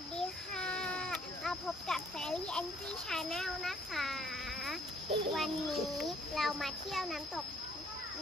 วัสดีค่ะ มาพบกับ Fairy Angie Channel นะคะ วันนี้เรามาเที่ยวน้ำตก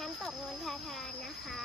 น้ำตกมณฑาธารนะคะ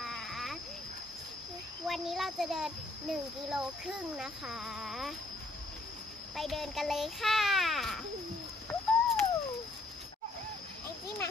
วันนี้เราจะเดิน 1 กิโลครึ่งนะคะ ไปเดินกันเลยค่ะแองจี้มา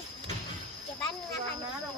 เดี๋ยวบ้านนึงนะคะหนูลง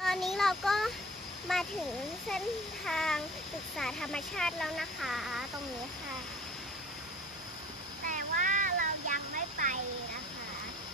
ตอนนี้เราก็ มาถึงเส้นทางศึกษาธรรมชาติแล้วนะคะ ตรงนี้ค่ะ แต่ว่าเรายังไม่ไปนะคะ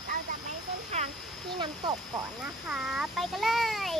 เราจะไปเส้นทางที่น้ำตกก่อนนะคะ ไปกันเลย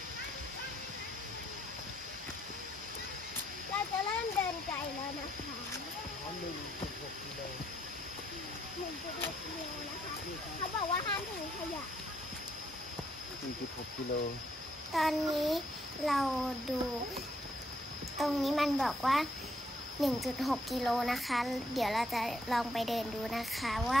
1.6 กิโลนะคะ เดี๋ยวเราจะลองไปเดินดูนะคะว่า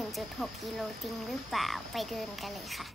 1.6 กิโลจริงหรือเปล่า ไปเดินกันเลยค่ะ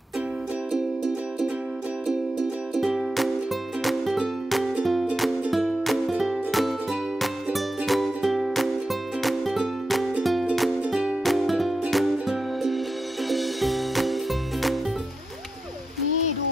นี่ดู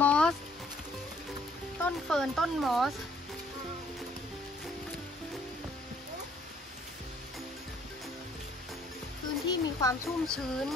มอส ต้นเฟิร์น ต้นมอส ความชุ่มชื้น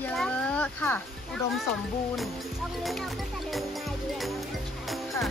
เยอะค่ะ อุดมสมบูรณ์ ตรงนี้เราก็จะเดินไกลเดียวนะคะค่ะ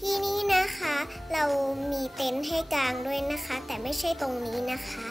ที่นี่นะคะ เรามีเต็นท์ให้กางด้วยนะคะ แต่ไม่ใช่ตรงนี้นะคะ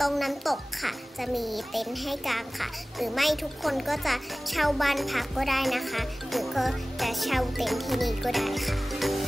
ตรงน้ำตกค่ะ จะมีเต็นท์ให้กางค่ะ หรือไม่ทุกคนก็จะเช่าบ้านพักก็ได้นะคะ หรือก็จะเช่าเต็นท์ที่นี่ก็ได้ค่ะ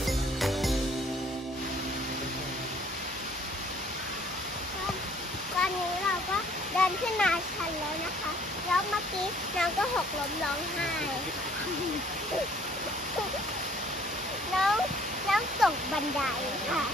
ตกบันไดค่ะ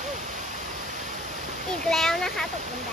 อีกแล้วนะคะ ตกบันได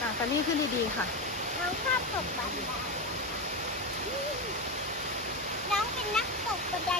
อะแต่นี่ขึ้นดีๆค่ะ น้องชอบตกบันได น้องเป็นนักตกบันได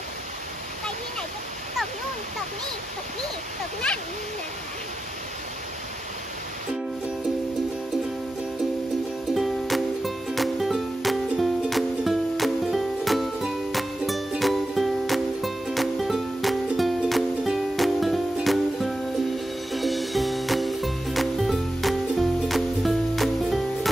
ไปที่ไหนก็ตกนู่นตกนี่ตกนี่ตกนั่นนะคะ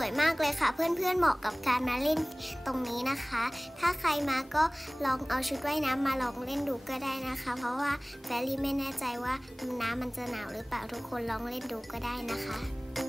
วยมากเลยค่ะ เพื่อนๆเหมาะกับการมาเล่นตรงนี้นะคะ ถ้าใครมาก็ลองเอาชุดว่ายน้ำมาลองเล่นดูก็ได้นะคะ เพราะว่าแฟรี่ไม่แน่ใจว่าน้ำมันจะหนาวหรือเปล่าทุกคนลองเล่นดูก็ได้นะคะ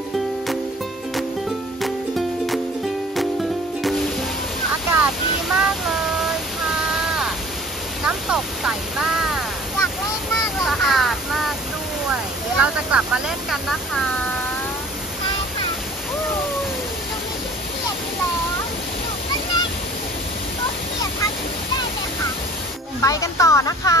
ไปกันต่อนะคะ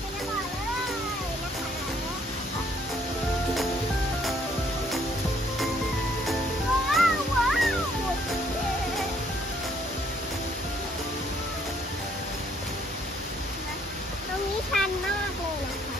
ไปกันต่อเลยนะคะว้าวว้าวตรงนี้ชันมากเลยนะคะ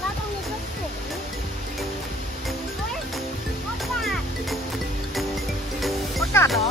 แล้วตรงนี้ก็สูงเฮ้ยอากาศประกาศเหรอ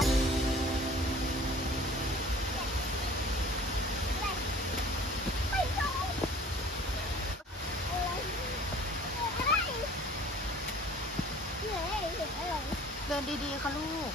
ไม่ต้องอะไรเหนื่อยเหนื่อยอะไร เดินดีๆ ค่ะลูก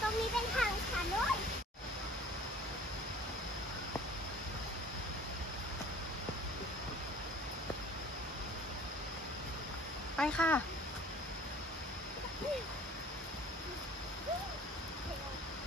ตรงนี้เป็นทางชันด้วย ไป ค่ะ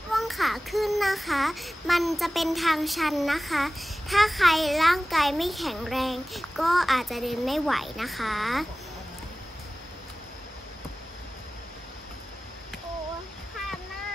ช่วงขาขึ้นนะคะ มันจะเป็นทางชันนะคะ ถ้าใครร่างกายไม่แข็งแรง ก็อาจจะเดินไม่ไหวนะคะ โอ้ข้ามหน้า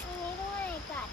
ตรงนี้ด้วยกัด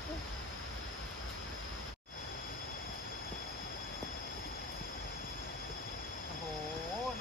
โอ้โห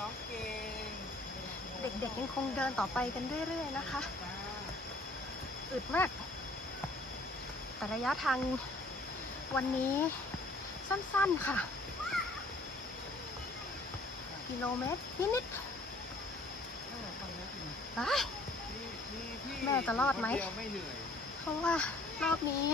น้องเก่ง เด็กๆยัง คงเดินต่อไปกันเรื่อยๆนะคะ อึดมาก แต่ระยะทางวันนี้สั้นๆค่ะ กิโลเมตรนิดๆไปแม่จะรอดไหมคนเยวไม่เหนื่อยเพราะว่ารอบนี้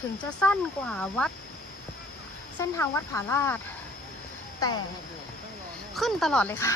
ถึงจะสั้นกว่าวัด เส้นทางวัดผาลาด แต่ขึ้นตลอดเลยค่ะ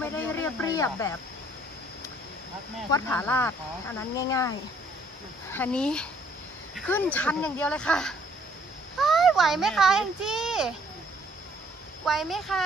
ไม่ได้เรียบเรียบๆแบบ วัดผาลาดอันนั้นง่าย ๆ อันนี้ขึ้นชันอย่างเดียวเลยค่ะเฮ้ยไหวไหมคะแองจี้ ไหวไหมคะ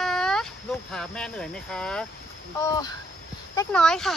ลูกถามแม่เหนื่อยไหมคะ โอ้เล็กน้อยค่ะ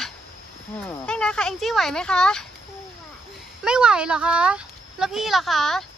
เล็กน้อยค่ะแองจี้ไหวไหมคะ ไม่ไหว ไม่ไหวเหรอคะ แล้วพี่ล่ะคะไม่ไหว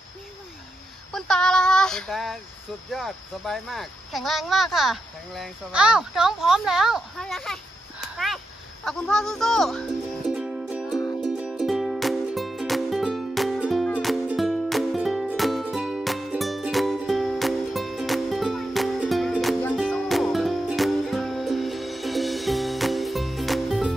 คุณตาล่ะคะคุณตาสุดยอดสบายมาก แข็งแรงมากค่ะ แข็งแรงสบาย อ้าวน้องพร้อมแล้วพอแล้วค่ะ ไปเอาคุณพ่อสู้ๆ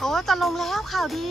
โอ้จะลงแล้วข่าวดี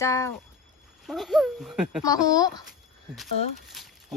เจ้ามาฮูเออ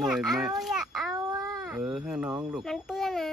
หน่วยอย่ามาเอาอย่าเอาอะเออให้น้องลูกมันเปื้อนนะ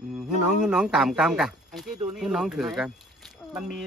อืมให้น้องให้น้องตามกำกันไอ้ที่ดูนี่ให้น้องถือกัน มันมี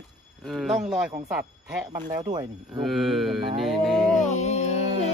เออร่องรอยของสัตว์แทะมันแล้วด้วยนี่เอลูกอเห็นไหมนี่นี่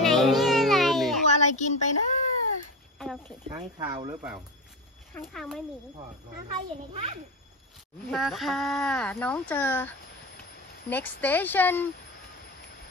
ไหนนี่อะไรนี่อะตัวอะไรกินไปนะเอาเราผิดค้างคาวหรือเปล่าข้างทางไม่มีพ่อลองข้างทางอยู่ในถ้ำมาค่ะ น้องเจอ next station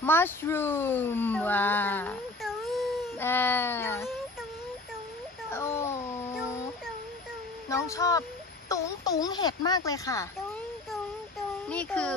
mushroom ว้าวตุ้งอ่าตุ้งตุ้งตุ้งโอ้ตุ้งตุ้งตุ้งน้องชอบตุงตุงเห็ดมากเลยค่ะตุ้งตุ้งตุ้งนี่คือ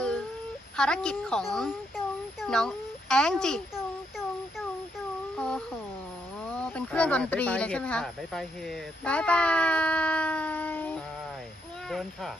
ภารกิจของตุ้งตุ้งน้องแองจิตุ้งตุ้งตุ้งตุ้งโอ้โห เป็นเครื่องดนตรีเลยใช่ไหมคะ bye bye เห็ด bye byeยไปเดินค่ะ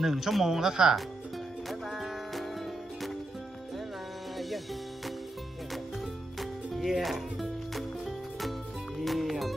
หนึ่งชั่วโมงแล้วค่ะบ๊ายบายบ๊ายบายเยี่ยมเยี่ยม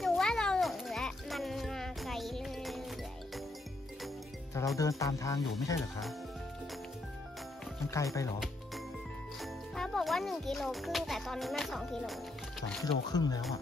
หนูว่าเราหลงแล้วมันมาไกลเรื่อยแต่เราเดินตามทางอยู่ไม่ใช่เหรอคะ มันไกลไปเหรอ ป้าบอกว่า1กิโลครึ่งแต่ตอนนี้มัน2กิโลสองกิโลครึ่งแล้วอะ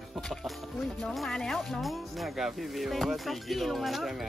อุ้ยน้องมาแล้วน้องเนี่ยกับพี่วิวเป็นว่าฟ็อกสี่ซี่กิโลลงมาแล้วใช่ไหม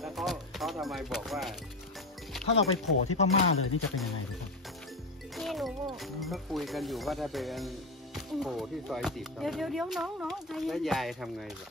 แล้วเขาเขาทำไมบอกว่า ถ้าเราไปโผล่ที่พม่าเลยนี่จะเป็นยังไงครับไม่รู้ก็คุยกันอยู่ว่าถ้าเป็นโผล่ที่ซอยสิบเดี๋ยวเดี๋ยวเดี๋ยวน้องน้องใจเย็แล้วนยายทำไงแบบ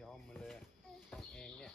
ยอมมาเลยอะของเองเนี่ย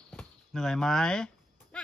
เหนื่อยไหมไม่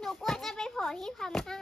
หนูกลัวจะไปโผล่ที่พม่า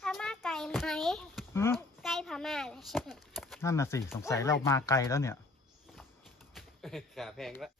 พม่า ไกลไหมหือใกล้พม่าแล้วใช่ไหมนั่นน่ะสิ สงสัยเรามาไกลแล้วเนี่ย ขาแพงแล้ว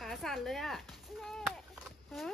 ขาสั่นเลยอะแม่หืม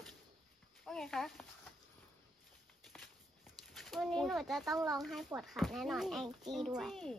ว่าไงคะวันนี้หนูจะต้องร้องไห้ปวดขาแน่นอนแองจี้ด้วยแองจี้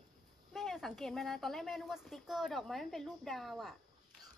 แม่สังเกตมานะ ตอนแรกแม่นึกว่าสติกเกอร์ดอกไม้มันเป็นรูปดาวอะ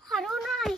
ขอดูหน่อย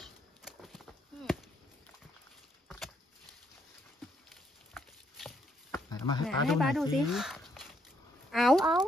ไหน เอามาให้ไหนป้าให้ดูหน่ป๊าอยดูสิ สิเอาเอา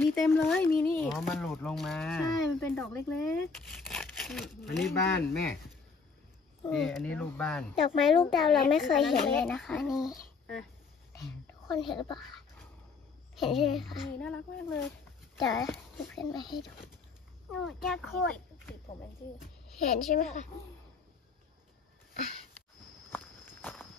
มีเต็มเลยมีนี่อีก อ๋อมันหลุดลงมา ใช่ มันเป็นดอกเล็กๆอันนี้บ้านแม่นี่อันนี้รูปบ้านดอกไม้รูปดาวเราไม่เคยเห็นเลยนะคะ นี่อะทุกคนเห็นหรือเปล่าคะเห็นใช่ไหมคะนี่น่ารักมากเลยเดี๋ยวหยิบขึ้นมาให้ดูหนูจะขุดติดผมแองจี้เห็นใช่ไหมคะ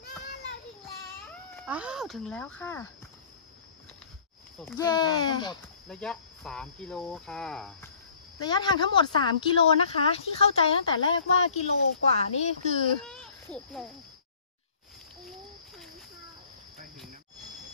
แม่เราถึงแล้ว อ้าว ถึงแล้วค่ะเย่ทั้งหมดระยะ 3 กิโลค่ะ ระยะทางทั้งหมด 3 กิโลนะคะ ที่เข้าใจตั้งแต่แรกว่ากิโลกว่านี่คือผิดเลย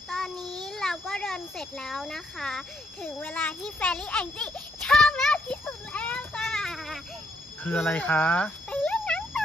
ตอนนี้เราก็เดินเสร็จแล้วนะคะ ถึงเวลาที่แฟรี่แองจี้ชอบมากที่สุดแล้วค่ะคืออะไรคะ ไปเล่นน้ำต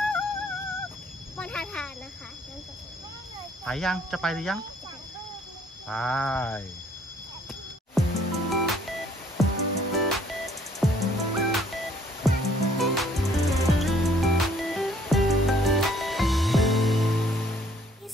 กบนทาทานนะคะน้ำตก ไปยัง จะไปหรือยัง ไป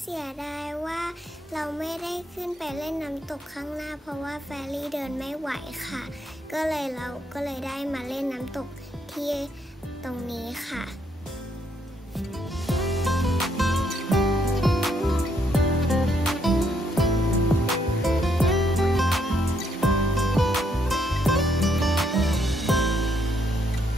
เสียดายว่าเราไม่ได้ขึ้นไปเล่นน้ำตกข้างหน้า เพราะว่าแฟรี่เดินไม่ไหวค่ะ ก็เลยเราก็เลยได้มาเล่นน้ำตกที่ตรงนี้ค่ะ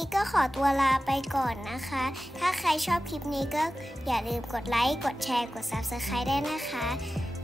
นี้ก็ขอตัวลาไปก่อนนะคะ ถ้าใครชอบคลิปนี้ก็อย่าลืมกดไลค์ กดแชร์ กด Subscribe ได้นะคะ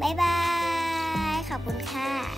บ๊ายบาย ขอบคุณค่ะ